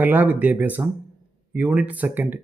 കലാവിദ്യാഭ്യാസം unit second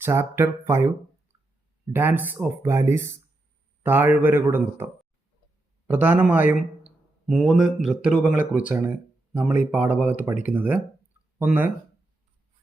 chapter five dance of valleys താഴ്വരകളുടെ നൃത്തം. പ്രധാനമായും മൂന്ന് നൃത്തരൂപങ്ങളെക്കുറിച്ചാണ് നമ്മൾ ഈ പാഠഭാഗത്ത് പഠിക്കുന്നത്. ഒന്ന്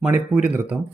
മണിപ്പൂരി നൃത്തം.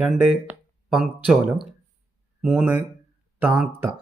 രണ്ട് പങ്ചോലം മൂന്ന് താങ്ത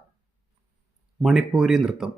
മണിപ്പൂരി നൃത്തം.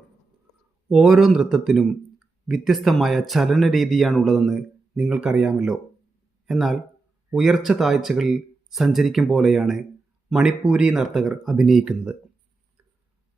ഓരോ നൃത്തത്തിനും വ്യത്യസ്തമായ ചലന രീതിയാണുള്ളതെന്ന് നിങ്ങൾക്കറിയാമല്ലോ. എന്നാൽ ഉയർച്ച താഴ്ചകളിൽ സഞ്ചരിക്കും പോലെയാണ് മണിപ്പൂരി നർത്തകർ അഭിനയിക്കുന്നത്.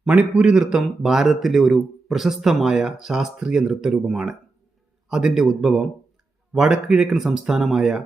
മണിപ്പൂരി നൃത്തം ഭാരതത്തിലെ ഒരു പ്രശസ്തമായ ശാസ്ത്രീയ നൃത്തരൂപമാണ്. അതിന്റെ ഉദ്ഭവം വടക്കുകിഴക്കൻ സംസ്ഥാനമായ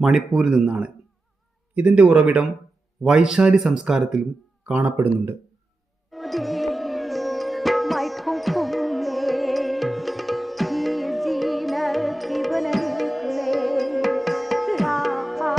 മണിപ്പൂരിൽ നിന്നാണ്. ഇതിന്റെ ഉറവിടം വൈശാലി സംസ്കാരത്തിലും കാണപ്പെടുന്നുണ്ട്.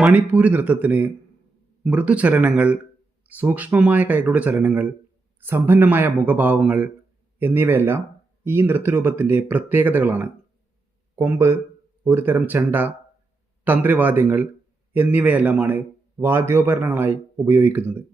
മണിപ്പൂരി നൃത്തത്തിന് മൃദുചലനങ്ങൾ സൂക്ഷ്മമായ കൈകളുടെ ചലനങ്ങൾ സമ്പന്നമായ മുഖഭാവങ്ങൾ എന്നിവയെല്ലാം ഈ നൃത്തരൂപത്തിന്റെ പ്രത്യേകതകളാണ്. കൊമ്പ് ഒരു തരം ചെണ്ട തന്ത്രിവാദ്യങ്ങൾ എന്നിവയെല്ലാമാണ് വാദ്യോപകരണങ്ങളായി ഉപയോഗിക്കുന്നത്.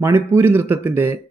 മണിപ്പൂരി നൃത്തത്തിന്റെ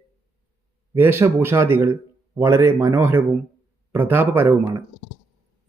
വേഷഭൂഷാദികൾ വളരെ മനോഹരവും പ്രതാപപരവുമാണ്.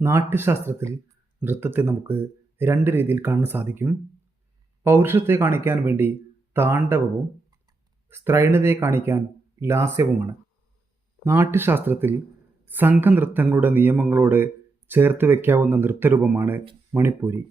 നാട്യശാസ്ത്രത്തിൽ നൃത്തത്തെ നമുക്ക് രണ്ട് രീതിയിൽ കാണാൻ സാധിക്കും. പൗരുഷത്തെ കാണിക്കാൻ വേണ്ടി താണ്ഡവവും സ്ത്രൈണതയെ കാണിക്കാൻ ലാസ്യവുമാണ്. നാട്യശാസ്ത്രത്തിൽ സംഘനൃത്തങ്ങളുടെ നിയമങ്ങളോട് ചേർത്ത് വയ്ക്കാവുന്ന നൃത്തരൂപമാണ് മണിപ്പൂരി.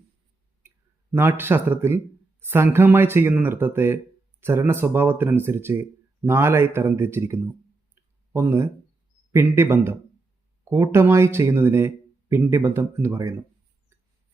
നാട്യശാസ്ത്രത്തിൽ സംഘമായി ചെയ്യുന്ന നൃത്തത്തെ ചലന സ്വഭാവത്തിനനുസരിച്ച് നാലായി തരംതിരിച്ചിരിക്കുന്നു. ഒന്ന് പിണ്ടിബന്ധം കൂട്ടമായി ചെയ്യുന്നതിനെ പിണ്ടിബന്ധം എന്ന് പറയുന്നു.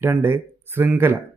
രണ്ട് ശൃംഖല.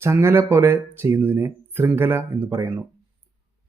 ചങ്ങല പോലെ ചെയ്യുന്നതിനെ ശൃംഖല എന്ന് പറയുന്നു.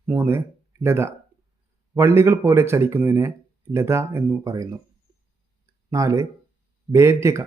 മൂന്ന് ലത. വള്ളികൾ പോലെ ചലിക്കുന്നതിനെ ലത എന്ന് പറയുന്നു. നാല് ഭേദ്യക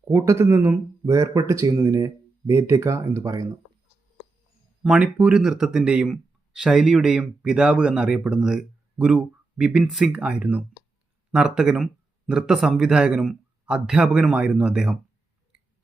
കൂട്ടത്തിൽ നിന്നും വേർപെട്ട് ചെയ്യുന്നതിനെ ഭേദ്യക എന്ന് പറയുന്നു. മണിപ്പൂരി നൃത്തത്തിന്റെയും ശൈലിയുടെയും പിതാവ് എന്നറിയപ്പെടുന്നത് ഗുരു ബിപിൻ സിംഗ് ആയിരുന്നു. നർത്തകനും നൃത്ത സംവിധായകനും അധ്യാപകനുമായിരുന്നു അദ്ദേഹം.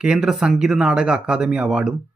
കേന്ദ്ര സംഗീത നാടക അക്കാദമി അവാർഡും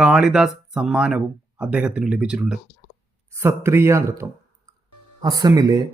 കാളിദാസ് സമ്മാനവും അദ്ദേഹത്തിന് ലഭിച്ചിട്ടുണ്ട്. സത്രിയ നൃത്തം. അസമിലെ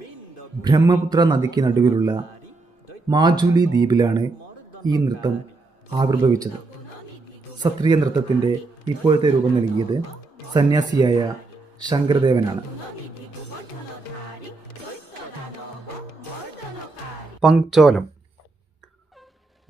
ബ്രഹ്മപുത്ര നദിക്ക് നടുവിലുള്ള മാജുലി ദ്വീപിലാണ് ഈ നൃത്തം ആവിർഭവിച്ചത്. സത്രിയ നൃത്തത്തിന്റെ ഇപ്പോഴത്തെ രൂപം നൽകിയത് സന്യാസിയായ ശങ്കരദേവനാണ്. പങ്ചോലം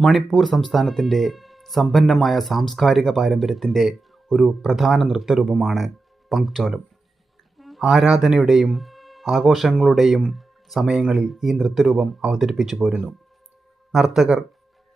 മണിപ്പൂർ സംസ്ഥാനത്തിന്റെ സമ്പന്നമായ സാംസ്കാരിക പാരമ്പര്യത്തിന്റെ ഒരു പ്രധാന നൃത്തരൂപമാണ് പങ്ക്ചോലം. ആരാധനയുടെയും ആഘോഷങ്ങളുടെയും സമയങ്ങളിൽ ഈ നൃത്തരൂപം അവതരിപ്പിച്ചു പോരുന്നു. നർത്തകർ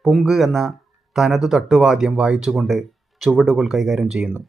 പുങ്ക് എന്ന തനതു തട്ടുവാദ്യം വായിച്ചുകൊണ്ട് ചുവടുകൾ കൈകാര്യം ചെയ്യുന്നു.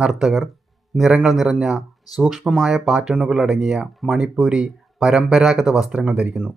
നർത്തകർ നിറങ്ങൾ നിറഞ്ഞ സൂക്ഷ്മമായ പാറ്റേണുകൾ അടങ്ങിയ മണിപ്പൂരി പരമ്പരാഗത വസ്ത്രങ്ങൾ ധരിക്കുന്നു.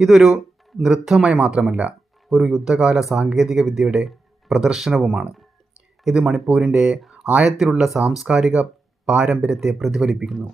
ഇതൊരു നൃത്തമായി മാത്രമല്ല ഒരു യുദ്ധകാല സാങ്കേതിക വിദ്യയുടെ പ്രദർശനവുമാണ്. ഇത് മണിപ്പൂരിന്റെ ആയത്തിലുള്ള സാംസ്കാരിക പാരമ്പര്യത്തെ പ്രതിഫലിപ്പിക്കുന്നു.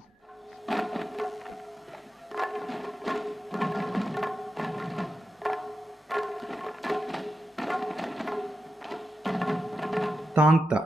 താങ്ത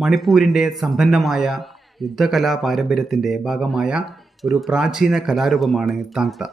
മണിപ്പൂരിന്റെ സമ്പന്നമായ യുദ്ധകലാ പാരമ്പര്യത്തിന്റെ ഭാഗമായ ഒരു പ്രാചീന കലാരൂപമാണ് താങ്ത.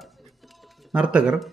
നർത്തകർ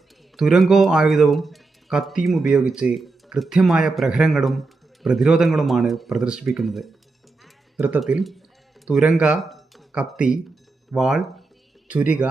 തുരങ്കോ ആയുധവും കത്തിയും ഉപയോഗിച്ച് കൃത്യമായ പ്രഹരങ്ങളും പ്രതിരോധങ്ങളുമാണ് പ്രദർശിപ്പിക്കുന്നത്. നൃത്തത്തിൽ തുരങ്ക കത്തി വാൾ ചുരിക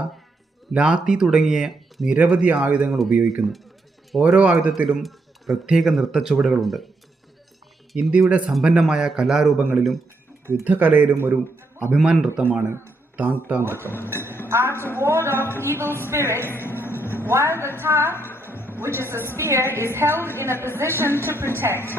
ലാത്തി തുടങ്ങിയ നിരവധി ആയുധങ്ങൾ ഉപയോഗിക്കുന്നു. ഓരോ ആയുധത്തിലും പ്രത്യേക നൃത്തച്ചുവടുകളുണ്ട്. ഇന്ത്യയുടെ സമ്പന്നമായ കലാരൂപങ്ങളിലും യുദ്ധകലയിലും ഒരു അഭിമാന നൃത്തമാണ് താങ്ത നൃത്തം. Which is a spear, is held in a position to protect.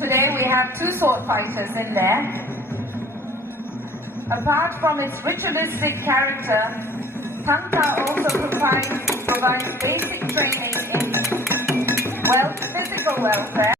Today we have two sword fighters in there. Apart from its ritualistic character, Tangta also provides, provides basic training in well, physical welfare.